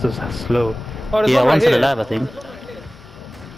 so slow. Oh, there's Yeah, one right one's still here. alive, I think.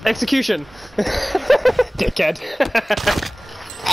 Execution. Dickhead.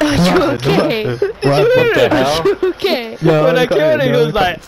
Are you okay? What? What the hell? okay. No, when I killed him, he was like,